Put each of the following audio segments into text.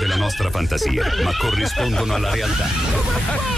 della nostra fantasia, ma corrispondono alla realtà.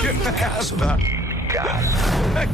Che caso!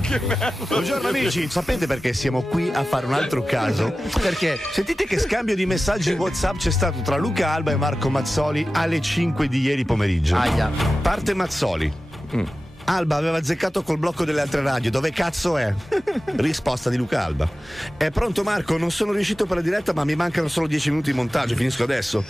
Che Buongiorno amici, sapete perché siamo qui a fare un altro caso? Perché sentite che scambio di messaggi WhatsApp c'è stato tra Luca Alba e Marco Mazzoli alle 5 di ieri pomeriggio. Aia. Parte Mazzoli. Mm. Alba aveva azzeccato col blocco delle altre radio. Dove cazzo è? Risposta di Luca Alba. È pronto Marco? Non sono riuscito per la diretta, ma mi mancano solo 10 minuti di montaggio. Finisco adesso.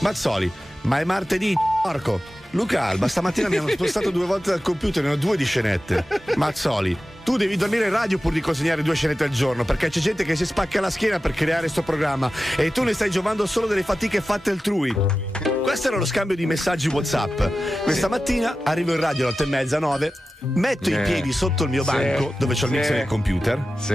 Mazzoli, ma è martedì, Marco. Luca Alba, stamattina mi hanno spostato due volte dal computer, ne ho due di scenette. Mazzoli, tu devi dormire in radio pur di consegnare due scenette al giorno, perché c'è gente che si spacca la schiena per creare sto programma e tu ne stai giovando solo delle fatiche fatte altrui. Questo era lo scambio di messaggi WhatsApp. Questa mattina arrivo in radio alle 8 e mezza, 9, metto i Eh. piedi sotto il mio Sì. banco, dove c'ho il mixer Sì. del computer, Sì,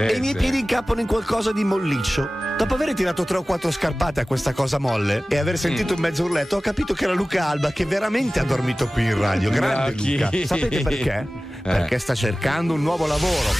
e i miei piedi incappano in qualcosa di molliccio. Dopo aver tirato tre o quattro scarpate a questa cosa molle e aver sentito Mm. un mezzo urletto, ho capito che era Luca Alba che veramente ha dormito qui in radio. Grande? Luca. Sapete perché? Perché sta cercando un nuovo lavoro.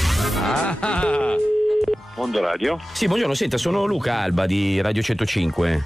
Mondo Radio? Sì, buongiorno, senta, sono Luca Alba di Radio 105.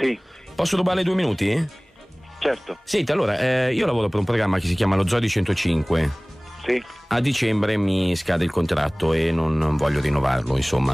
Sì, Posso rubarle due minuti? certo. Senta, allora, eh, io lavoro per un programma che si chiama Lo Zodi 105. Sì. A dicembre mi scade il contratto e non, non voglio rinnovarlo, insomma.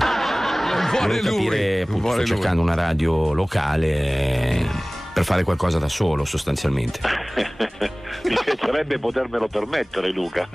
vuole Volevo lui, capire, non appunto, vuole sto lui. cercando una radio locale eh, per fare qualcosa da solo, sostanzialmente. Mi piacerebbe potermelo permettere, Luca,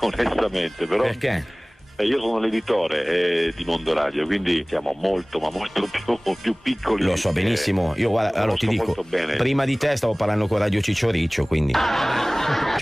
onestamente, però. Perché? Eh, Io sono l'editore eh, di Mondo Radio, quindi siamo molto, ma molto più, più piccoli. Lo so benissimo. Io guarda, lo allora ti dico, prima di te stavo parlando con Radio Ciccioriccio, quindi.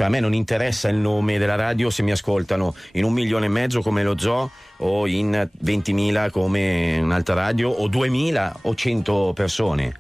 Cioè a me non interessa il nome della radio se mi ascoltano in un milione e mezzo come lo Zoo o in 20.000 come un'altra radio o 2.000 o 100 persone.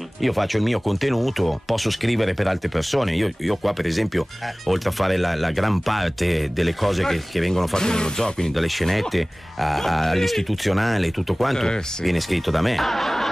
Mhm. Io faccio il mio contenuto, posso scrivere per altre persone. Io, io qua, per esempio, oltre a fare la, la gran parte delle cose che, che vengono fatte nello zoo, quindi dalle scenette all'istituzionale, tutto quanto, Eh, sì. viene scritto da me.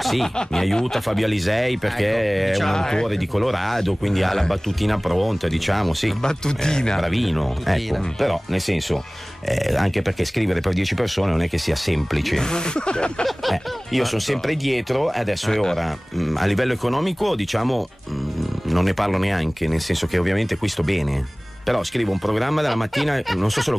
Sì, mi aiuta Fabio Alisei perché Ecco, è un diciamo, autore ecco. di Colorado, quindi ha la battutina pronta, diciamo, sì. battutina. Eh, bravino, Battutina. ecco. Però, nel senso, eh, anche perché scrivere per 10 persone non è che sia semplice. Eh, io sono sempre dietro e adesso è ora. Mm, a livello economico, diciamo, mm, non ne parlo neanche, nel senso che ovviamente qui sto bene. Però scrivo un programma dalla mattina, non so se lo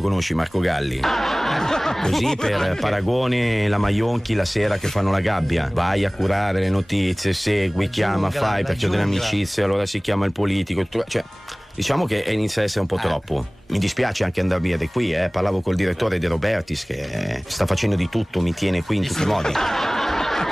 conosci Marco Galli. Così per Paragone la Maionchi la sera che fanno la gabbia. Vai a curare le notizie, segui, chiama, giungla, fai perché ho delle amicizie, allora si chiama il politico. Cioè, diciamo che inizia a essere un po' troppo. Mi dispiace anche andare via da qui, eh. parlavo col direttore De Robertis che eh, sta facendo di tutto, mi tiene qui in tutti i modi.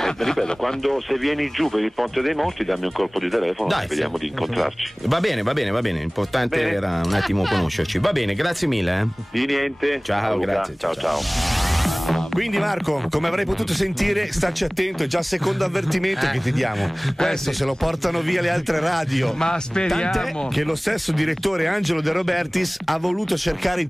Eh, ripeto, quando se vieni giù per il Ponte dei Morti dammi un colpo di telefono Dai, e vediamo di incontrarci. Va bene, va bene, va bene. L'importante Bene. era un attimo conoscerci. Va bene, grazie mille. eh. Di niente. Ciao, Luca. grazie, Ciao, ciao, ciao. Quindi Marco, come avrai potuto sentire, starci attento, è già il secondo avvertimento che ti diamo. Questo sì. se lo portano via le altre radio. Ma speriamo. Tant'è che lo stesso direttore Angelo De Robertis ha voluto cercare in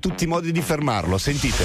tutti i modi di fermarlo. Sentite.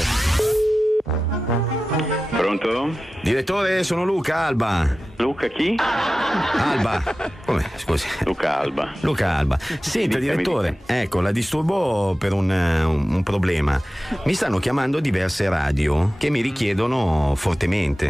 Pronto? Direttore, sono Luca Alba. Luca chi? Alba. Come? Scusi. Luca Alba. Luca Alba. Senta, Dica, direttore, ecco, la disturbo per un, eh, un- un problema. Mi stanno chiamando diverse radio che mi richiedono fortemente.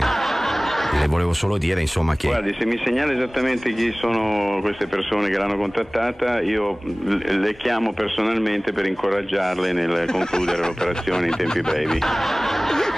Le volevo solo dire, insomma, che. Guardi, se mi segnala esattamente chi sono queste persone che l'hanno contattata, io le chiamo personalmente per incoraggiarle nel concludere l'operazione in tempi brevi.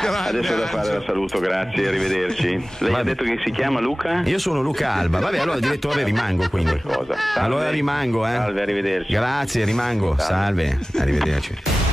Adesso da fare la saluto, grazie, arrivederci. Lei ha detto che si chiama Luca? Io sono Luca Alba. Vabbè, allora, direttore, rimango quindi. Cosa? Salve. Allora rimango, eh. Salve, arrivederci. Grazie, rimango. Salve, arrivederci.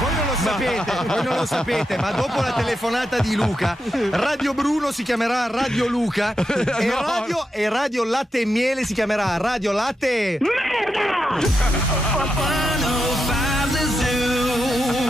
Voi non lo sapete, voi non lo sapete, ma dopo la telefonata di Luca, Radio Bruno si chiamerà Radio Luca e, radio, e Radio Latte e Miele si chiamerà Radio Latte.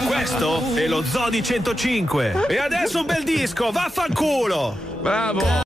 Questo è lo Zodi 105. E adesso un bel disco, vaffanculo! Bravo!